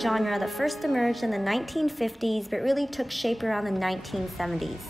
Genre that first emerged in the 1950s but really took shape around the 1970s.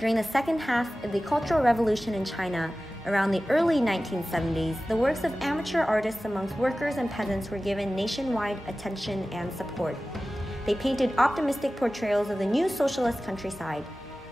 During the second half of the Cultural Revolution in China, around the early 1970s, the works of amateur artists amongst workers and peasants were given nationwide attention and support. They painted optimistic portrayals of the new socialist countryside.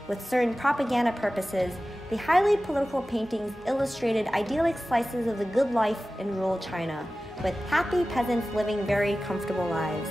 With certain propaganda purposes, the highly political paintings illustrated idyllic slices of the good life in rural China, with happy peasants living very comfortable lives.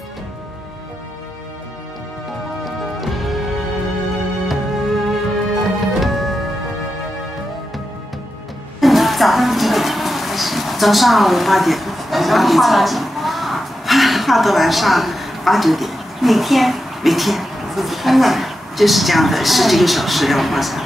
早上几点开始？早上八点。画到几？画到晚上八九点。每天？每天。天呐，就是这样的，十几个小时要画下来。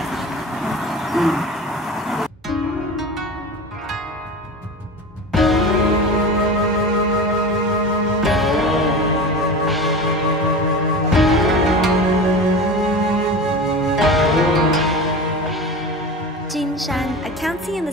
嗯。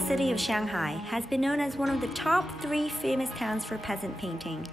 city of Shanghai has been known as one of the top three famous towns for peasant painting.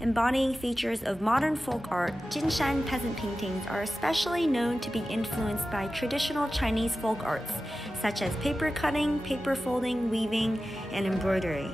Embodying features of modern folk art, Jinshan peasant paintings are especially known to be influenced by traditional Chinese folk arts, such as paper cutting, paper folding, weaving, and embroidery.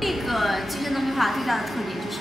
这个金山东壁画最大的特点就是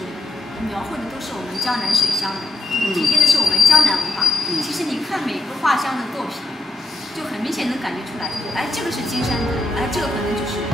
描绘的都是我们江南水乡的，体现的是我们江南文化。其实你看每个画乡的作品。就很明显能感觉出来，就是哎，这个是金山的，哎，这个可能就是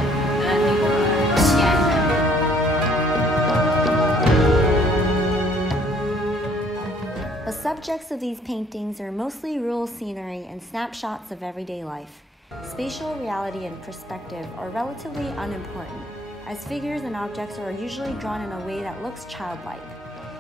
subjects of these paintings are mostly rural scenery and snapshots of everyday life. Spatial reality and perspective are relatively unimportant, as figures and objects are usually drawn in a way that looks childlike.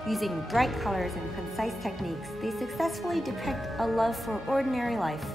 Using bright colors and concise techniques, they successfully depict a love for ordinary life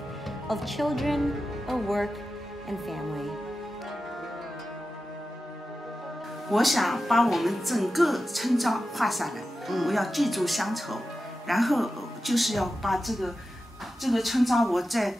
of children, of work, and family. 我想把我们整个村庄画下来，我要记住乡愁， 然后就是要把这个这个村庄我在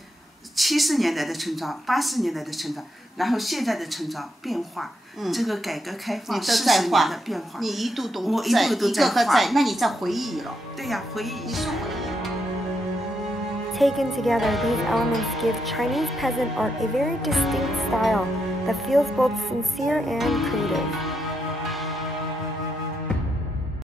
七十年代的村庄、八十年代的村庄，然后现在的村庄变化，这个改革开放四十年的变化，你一度都我一度都在画，那你在回忆了？对呀，回忆。你说回忆。Taken together, these elements give Chinese peasant art a very distinct style that feels both sincere and creative.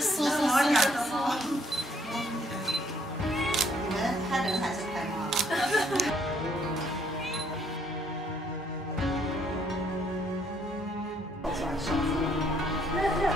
是什么鸟的你们还是开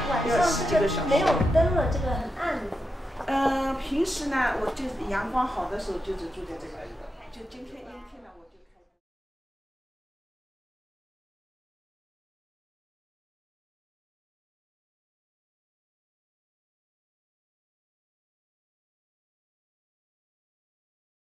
晚上没有灯了这个很暗。嗯平时呢我就阳光好的时候就是住在这个